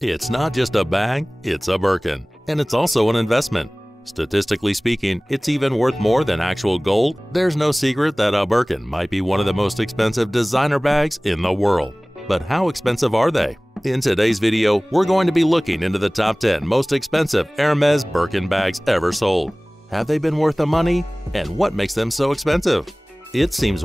It's not just a bag, it's a Birkin, and it's also an investment. Statistically speaking, it's even worth more than actual gold. There's no secret that a Birkin might be one of the most expensive designer bags in the world. But how expensive are they? In today's video, we're going to be looking into the top 10 most expensive Hermes Birkin bags ever sold. Have they been worth the money? And what makes them so expensive? It seems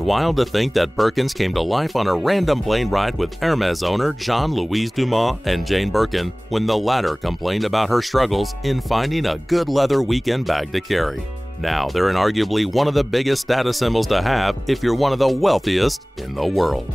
wild to think that Birkins came to life on a random plane ride with Hermes owner Jean-Louis Dumas and Jane Birkin when the latter complained about her struggles in finding a good leather weekend bag to carry. Now they're inarguably one of the biggest status symbols to have if you're one of the wealthiest in the world.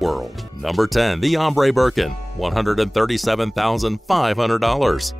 World. Number 10. The Ombre Birkin, $137,500.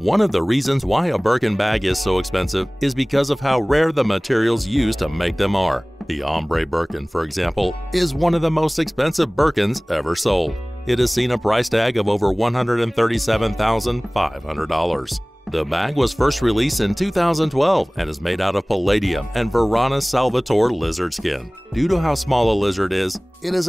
One of the reasons why a Birkin bag is so expensive is because of how rare the materials used to make them are. The Ombre Birkin, for example, is one of the most expensive Birkins ever sold. It has seen a price tag of over $137,500. The bag was first released in 2012 and is made out of palladium and Varanus Salvator lizard skin. Due to how small a lizard is, it is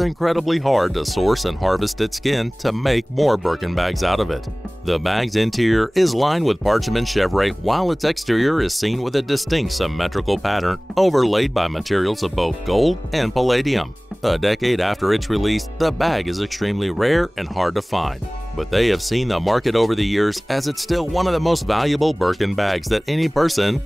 incredibly hard to source and harvest its skin to make more Birkin bags out of it. The bag's interior is lined with parchment chevre while its exterior is seen with a distinct symmetrical pattern overlaid by materials of both gold and palladium. A decade after its release, the bag is extremely rare and hard to find but they have seen the market over the years as it's still one of the most valuable Birkin bags that any person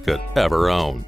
could ever own.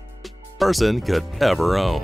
Person could ever own.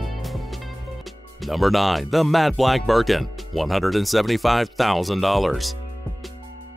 Number 9. The Matte Black Birkin, $175,000.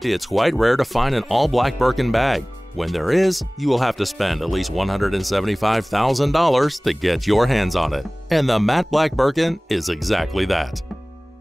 It's quite rare to find an all-black Birkin bag. When there is, you will have to spend at least $175,000 to get your hands on it. And the Matte Black Birkin is exactly that.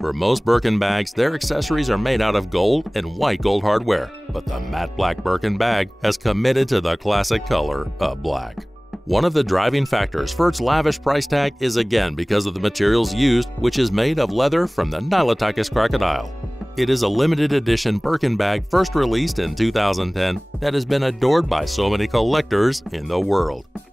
For most Birkin bags, their accessories are made out of gold and white gold hardware, but the matte black Birkin bag has committed to the classic color of black. One of the driving factors for its lavish price tag is again because of the materials used, which is made of leather from the Niloticus crocodile. It is a limited edition Birkin bag first released in 2010 that has been adored by so many collectors in the world.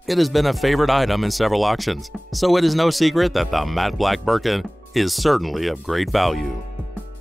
It has been a favorite item in several auctions, so it is no secret that the matte black Birkin is certainly of great value.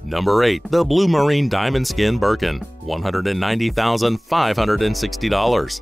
Number 8. The Blue Marine Diamond Skin Birkin, $190,560.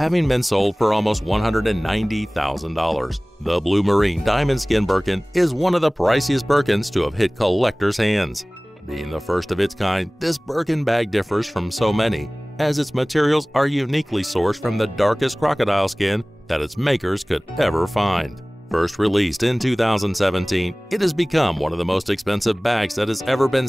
Having been sold for almost $190,000, the Blue Marine Diamond Skin Birkin is one of the priciest Birkins to have hit collectors' hands. Being the first of its kind, this Birkin bag differs from so many, as its materials are uniquely sourced from the darkest crocodile skin that its makers could ever find. First released in 2017, it has become one of the most expensive bags that has ever been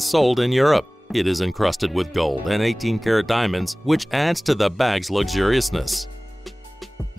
sold in Europe. It is encrusted with gold and 18 karat diamonds, which adds to the bag's luxuriousness.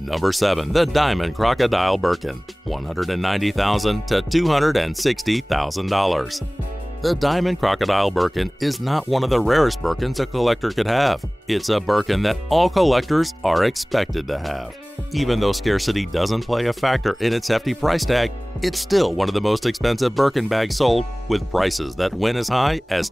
Number 7. The Diamond Crocodile Birkin, 190,000 to $260,000. The Diamond Crocodile Birkin is not one of the rarest Birkins a collector could have. It's a Birkin that all collectors are expected to have. Even though scarcity doesn't play a factor in its hefty price tag, it's still one of the most expensive Birkin bags sold, with prices that went as high as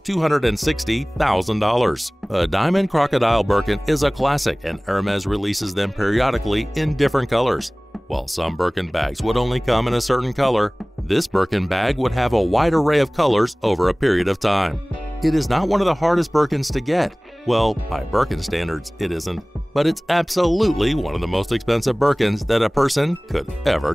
$260,000. A Diamond Crocodile Birkin is a classic, and Hermes releases them periodically in different colors. While some Birkin bags would only come in a certain color, this Birkin bag would have a wide array of colors over a period of time. It is not one of the hardest Birkins to get. Well, by Birkin standards, it isn't but it's absolutely one of the most expensive Birkins that a person could ever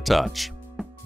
touch.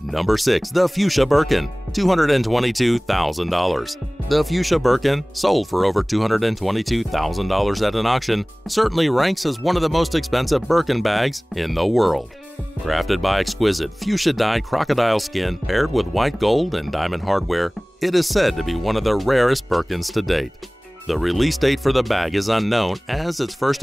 Number 6. The Fuchsia Birkin, $222,000. The Fuchsia Birkin, sold for over $222,000 at an auction, certainly ranks as one of the most expensive Birkin bags in the world. Crafted by exquisite fuchsia-dyed crocodile skin paired with white gold and diamond hardware, it is said to be one of the rarest Birkins to date. The release date for the bag is unknown as its first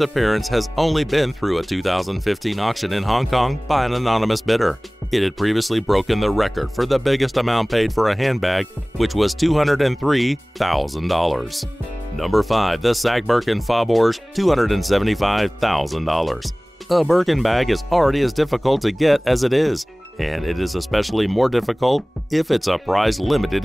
appearance has only been through a 2015 auction in Hong Kong by an anonymous bidder. It had previously broken the record for the biggest amount paid for a handbag, which was $203,000. Number 5. The Sac Birkin Faubourg $275,000. A Birkin bag is already as difficult to get as it is, and it is especially more difficult if it's a prize limited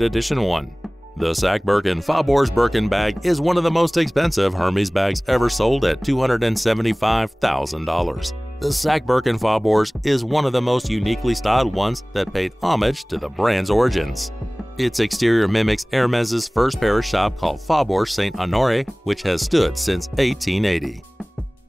edition one. The Sac Birkin Faubourg Birkin bag is one of the most expensive Hermes bags ever sold at $275,000. The Sac Birkin Faubourg is one of the most uniquely styled ones that paid homage to the brand's origins. Its exterior mimics Hermes's first Paris shop called Faubourg Saint-Honoré, which has stood since 1880.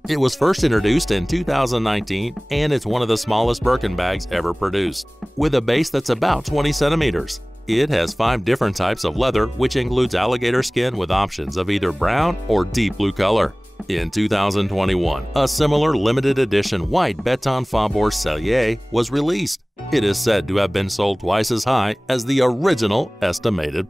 It was first introduced in 2019 and it's one of the smallest Birkin bags ever produced, with a base that's about 20 centimeters. It has five different types of leather, which includes alligator skin with options of either brown or deep blue color. In 2021, a similar limited edition white Beton Faubourg Cellier was released. It is said to have been sold twice as high as the original estimated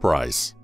price.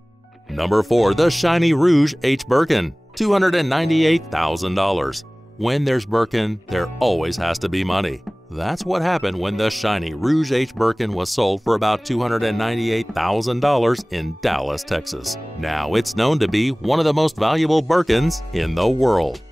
Number 4. The Shiny Rouge H. Birkin, $298,000. When there's Birkin, there always has to be money. That's what happened when the shiny Rouge H. Birkin was sold for about $298,000 in Dallas, Texas. Now it's known to be one of the most valuable Birkins in the world.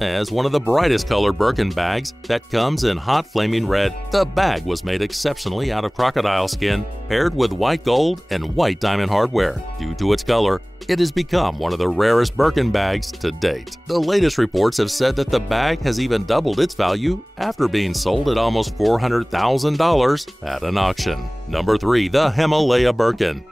As one of the brightest colored Birkin bags that comes in hot flaming red, the bag was made exceptionally out of crocodile skin, paired with white gold and white diamond hardware. Due to its color, it has become one of the rarest Birkin bags to date. The latest reports have said that the bag has even doubled its value after being sold at almost $400,000 at an auction. Number 3. The Himalaya Birkin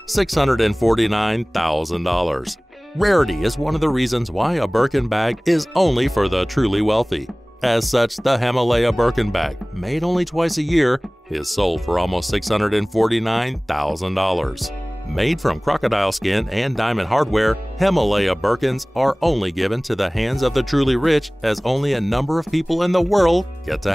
$649,000 Rarity is one of the reasons why a Birkin bag is only for the truly wealthy. As such, the Himalaya Birkin bag, made only twice a year, is sold for almost $649,000. Made from crocodile skin and diamond hardware, Himalaya Birkins are only given to the hands of the truly rich as only a number of people in the world get to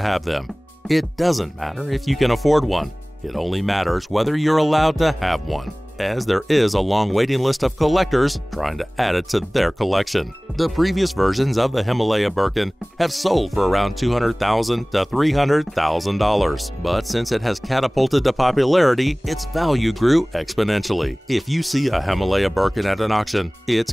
have them. It doesn't matter if you can afford one, it only matters whether you're allowed to have one as there is a long waiting list of collectors trying to add it to their collection. The previous versions of the Himalaya Birkin have sold for around 200,000 to $300,000, but since it has catapulted to popularity, its value grew exponentially. If you see a Himalaya Birkin at an auction, it's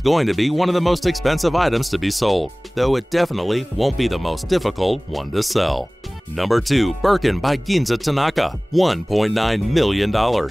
going to be one of the most expensive items to be sold, though it definitely won't be the most difficult one to sell. Number 2. Birkin by Ginza Tanaka $1.9 million.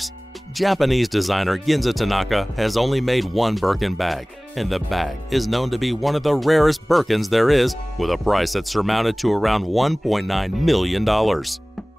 Japanese designer Ginza Tanaka has only made one Birkin bag, and the bag is known to be one of the rarest Birkins there is, with a price that's surmounted to around $1.9 million.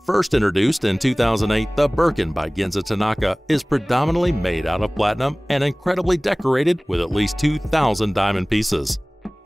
First introduced in 2008, the Birkin by Ginza Tanaka is predominantly made out of platinum and incredibly decorated with at least 2,000 diamond pieces.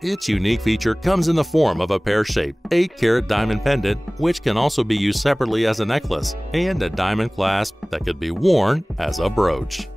Its unique feature comes in the form of a pear-shaped 8-carat diamond pendant, which can also be used separately as a necklace, and a diamond clasp that could be worn as a brooch.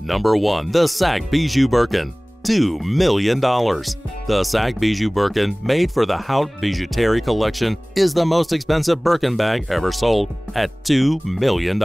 Number 1. The Sac Bijou Birkin $2 million. The Sac Bijou Birkin, made for the Haute Bijouterie collection, is the most expensive Birkin bag ever sold at $2 million.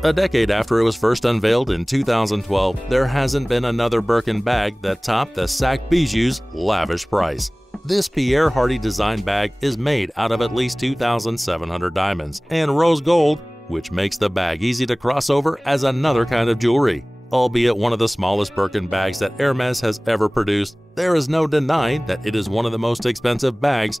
A decade after it was first unveiled in 2012, there hasn't been another Birkin bag that topped the Sac Bijou's lavish price. This Pierre Hardy design bag is made out of at least 2,700 diamonds and rose gold, which makes the bag easy to cross over as another kind of jewelry. Albeit one of the smallest Birkin bags that Hermes has ever produced, there is no denying that it is one of the most expensive bags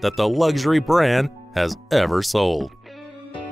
that the luxury brand has ever sold.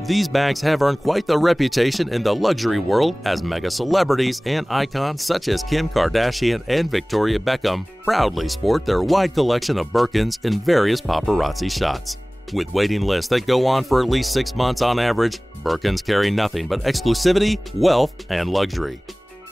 These bags have earned quite the reputation in the luxury world as mega celebrities and icons such as Kim Kardashian and Victoria Beckham proudly sport their wide collection of Birkins in various paparazzi shots. With waiting lists that go on for at least six months on average, Birkins carry nothing but exclusivity, wealth, and luxury.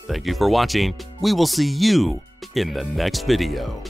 Thank you for watching. We will see you in the next video.